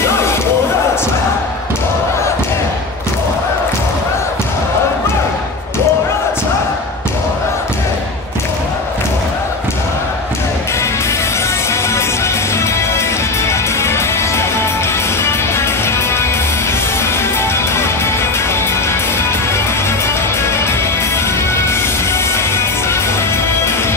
Yes.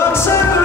掌声鼓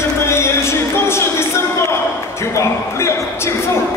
准备延续第三棒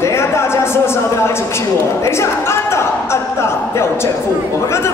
等一下大家所有小伙伴要一起 Q 我等一下安打安打廖健富我们跟着